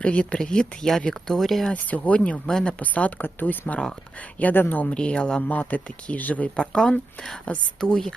Привіт-привіт! Я Вікторія. Сьогодні в мене посадка туй смарагд. Я давно мріяла мати такий живий паркан з туй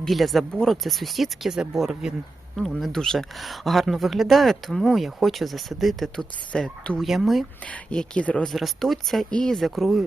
біля забору. Це сусідський забор. Він ну, не дуже гарно виглядає, тому я хочу засадити тут все туями, які розростуться і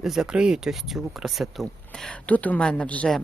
закриють ось цю красоту. Тут у мене вже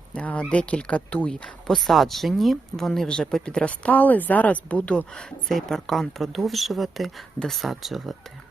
декілька туй посаджені, вони вже попідростали. Зараз буду цей паркан продовжувати досаджувати.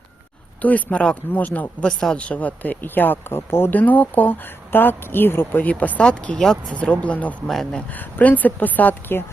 Туї смарагд можна висаджувати як поодиноко, так і групові посадки, як це зроблено в мене. Принцип посадки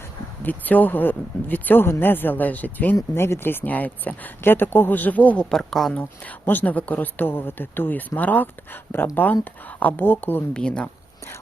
від цього, від цього не залежить, він не відрізняється. Для такого живого паркану можна використовувати туї смарагд, брабант або колумбіна.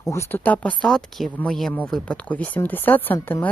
Густота посадки в моєму випадку 80 см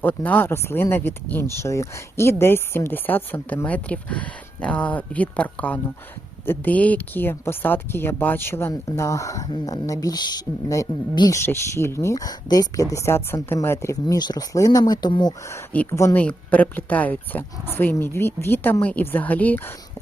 одна рослина від іншої, і десь 70 см від паркану. Деякі посадки я бачила на, на, більш, на більше щільні, десь 50 см між рослинами, тому вони переплітаються своїми ві- вітами і взагалі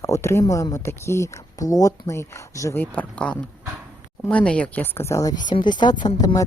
отримуємо такий плотний живий паркан. У мене, як я сказала, 80 см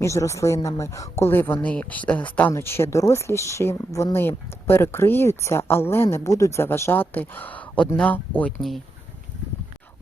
між рослинами. Коли вони е, стануть ще доросліші, вони перекриються, але не будуть заважати одна одній.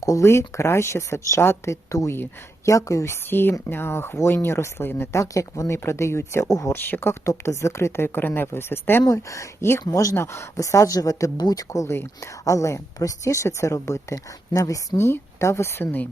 Коли краще саджати туї, як і усі е, хвойні рослини, так як вони продаються у горщиках, тобто з закритою кореневою системою, їх можна висаджувати будь-коли. Але простіше це робити навесні та восени.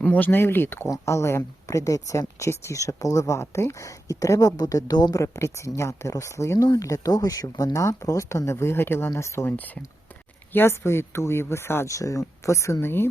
Можна і влітку, але прийдеться частіше поливати, і треба буде добре приціняти рослину для того, щоб вона просто не вигоріла на сонці. Я свої туї висаджую восени,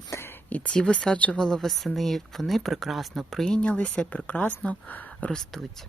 і ці висаджувала восени. Вони прекрасно прийнялися прекрасно ростуть.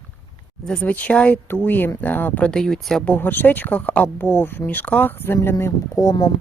Зазвичай туї е, продаються або в горшечках, або в мішках з земляним комом.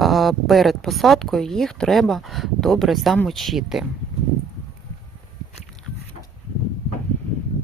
Е, Перед посадкою їх треба добре замочити.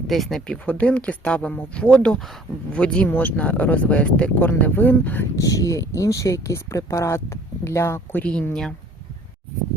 Десь на півгодинки ставимо в воду. В воді можна розвести корневин чи інший якийсь препарат для коріння.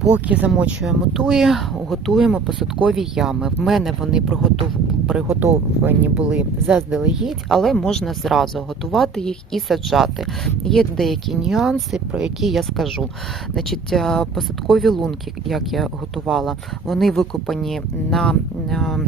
Поки замочуємо туї, готуємо посадкові ями. В мене вони приготов- приготовані були заздалегідь, але можна зразу готувати їх і саджати. Є деякі нюанси, про які я скажу. Значить, е, посадкові лунки, як я готувала, вони викопані на е,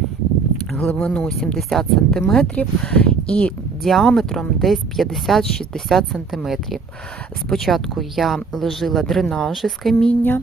глибину 70 см і діаметром десь 50-60 см. Спочатку я ложила дренаж із каміння,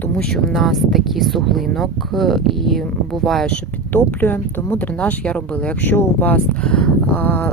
тому що в нас такий суглинок е, і буває, що підтоплює, тому дренаж я робила. Якщо у вас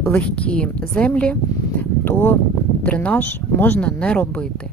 легкі землі, то дренаж можна не робити.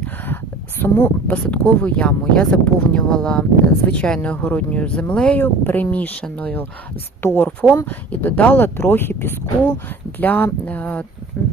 Саму посадкову яму я заповнювала звичайною городньою землею, перемішаною з торфом, і додала трохи піску для, е,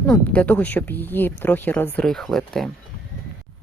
ну, для того, щоб її трохи розрихлити.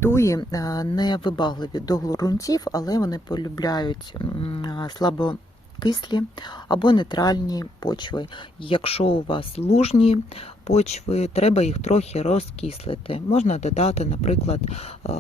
Туї е, не вибагливі до ґрунтів, але вони полюбляють м, слабокислі або нейтральні почви. Якщо у вас лужні почви, треба їх трохи розкислити. Можна додати, наприклад, е,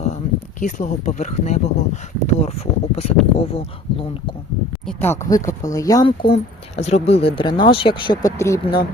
кислого поверхневого торфу у посадкову лунку. І так, викопали ямку, зробили дренаж, якщо потрібно.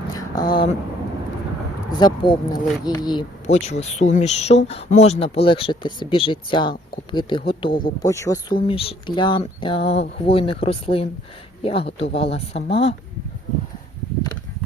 Заповнили її почвосумішшу. Можна полегшити собі життя, купити готову почвосуміш для е, хвойних рослин. Я готувала сама.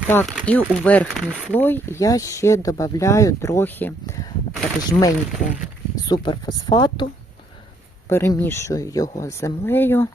Так, і у верхній слой я ще додаю трохи так, жменьку суперфосфату, перемішую його з землею.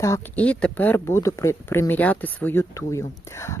Так, і тепер буду приміряти свою тую.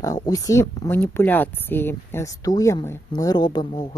Е, Усі маніпуляції е, з туями ми робимо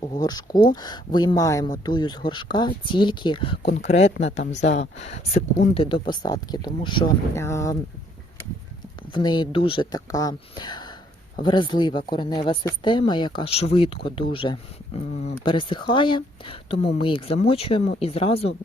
у горшку, виймаємо тую з горшка тільки конкретно там за секунди до посадки, тому що е, в неї дуже така вразлива коренева система, яка швидко дуже пересихає, тому ми їх замочуємо і зразу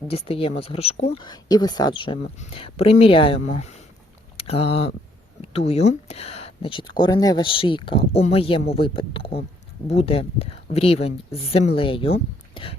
дістаємо з горшку і висаджуємо. Приміряємо тую. Значить, коренева шийка у моєму випадку буде в рівень з землею.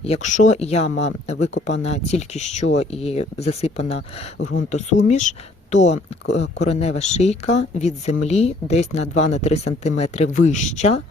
Якщо яма викопана тільки що і засипана ґрунтосуміш, то коренева шийка від землі десь на 2-3 см вища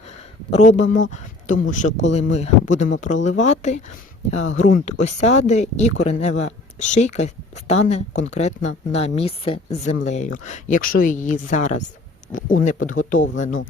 робимо, тому що коли ми будемо проливати, ґрунт осяде і коренева шийка стане конкретно на місце з землею. Якщо її зараз у неподготовлену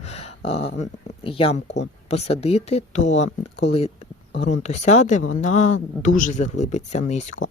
ямку посадити, то коли ґрунт осяде, вона дуже заглибиться низько.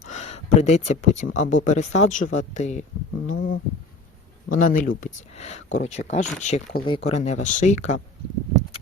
Прийдеться потім або пересаджувати, ну вона не любить. Коротше кажучи, коли коренева шийка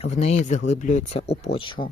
в неї заглиблюється у почву.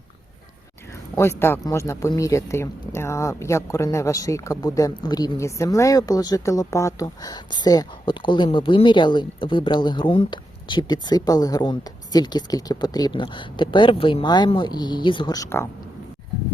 Ось так можна поміряти, як коренева шийка буде в рівні з землею, положити лопату. Все, от коли ми виміряли, вибрали ґрунт чи підсипали ґрунт стільки, скільки потрібно. Тепер виймаємо її з горшка.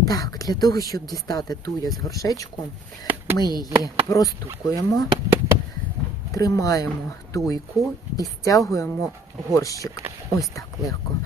Так, для того, щоб дістати туя з горшечку, ми її простукуємо, тримаємо туйку і стягуємо горщик. Ось так легко.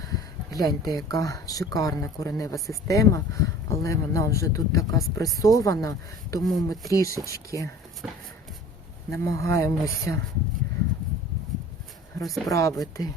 Гляньте, яка шикарна коренева система, але вона вже тут така спресована, тому ми трішечки намагаємося розправити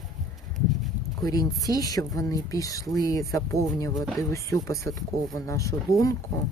корінці, щоб вони пішли заповнювати усю посадкову нашу лунку.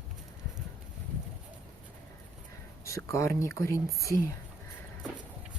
Шикарні корінці.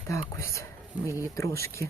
Так ось ми її трошки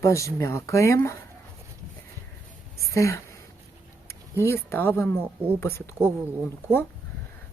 пожмякаємо. Все. І ставимо у посадкову лунку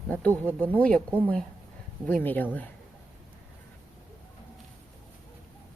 на ту глибину, яку ми виміряли.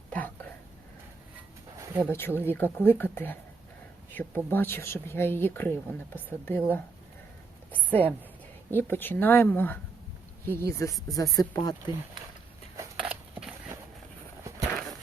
Так. Треба чоловіка кликати, щоб побачив, щоб я її криво не посадила. Все. І починаємо її засипати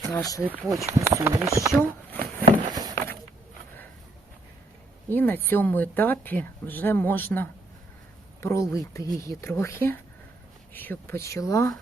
нашою почвою сумішю. І на цьому етапі вже можна пролити її трохи, щоб почала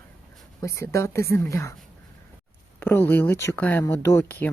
осідати земля. Пролили, чекаємо, доки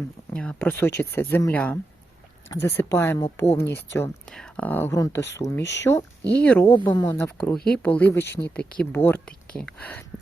просочиться земля, засипаємо повністю ґрунтосумішю і робимо навкруги поливочні такі бортики,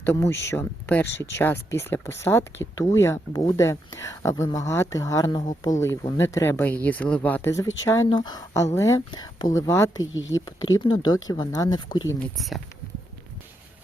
тому що перший час після посадки туя буде вимагати гарного поливу. Не треба її заливати, звичайно, але поливати її потрібно, доки вона не вкоріниться.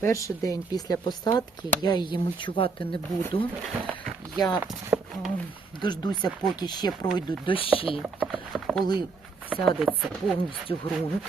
Перший день після посадки я її мульчувати не буду. Я дождуся, поки ще пройдуть дощі, коли сядеться повністю ґрунт.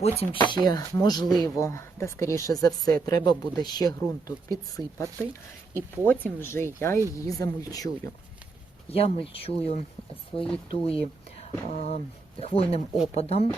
Потім ще, можливо, та скоріше за все, треба буде ще ґрунту підсипати, і потім вже я її замульчую. Я мульчую свої туї е, хвойним опадом.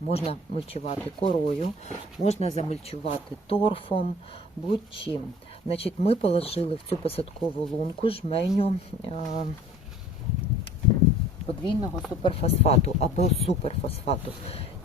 Можна мульчувати корою, можна замульчувати торфом, будь-чим. Значить, ми положили в цю посадкову лунку жменю е, подвійного суперфосфату або суперфосфату.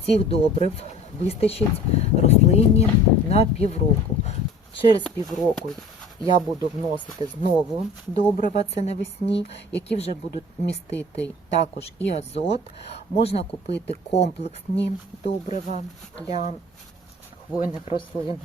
Цих добрив вистачить рослині на півроку. Через півроку я буду вносити знову добрива, це навесні, які вже будуть містити також і азот. Можна купити комплексні добрива для хвойних рослин.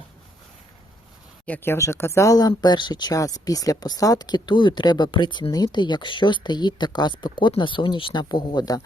Як я вже казала, перший час після посадки тую треба прицінити, якщо стоїть така спекотна сонячна погода.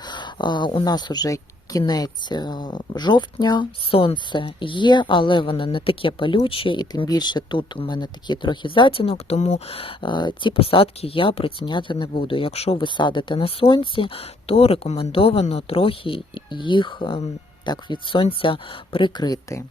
У нас уже кінець е, жовтня, сонце є, але воно не таке палюче, і тим більше тут у мене такий трохи затінок, тому е, ці посадки я приціняти не буду. Якщо ви садите на сонці, то рекомендовано трохи їх ем, так від сонця прикрити.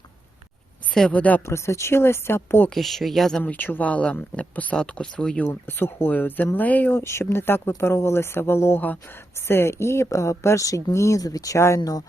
Все, вода просочилася. Поки що я замульчувала посадку свою сухою землею, щоб не так випаровувалася волога. Все, і е, перші дні, звичайно,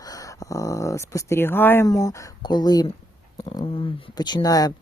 е, спостерігаємо, коли починає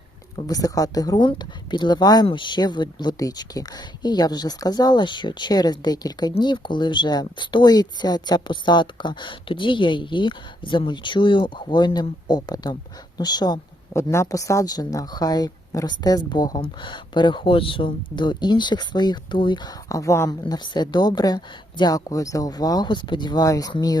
висихати ґрунт, підливаємо ще вод- водички. І я вже сказала, що через декілька днів, коли вже встоїться ця посадка, тоді я її замульчую хвойним опадом. Ну що, одна посаджена, хай росте з Богом. Переходжу до інших своїх туй, а вам на все добре. Дякую за увагу. Сподіваюсь, мій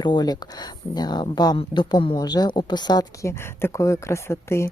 ролик е, вам допоможе у посадці такої красоти.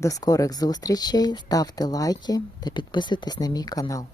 До скорих зустрічей, ставте лайки та підписуйтесь на мій канал.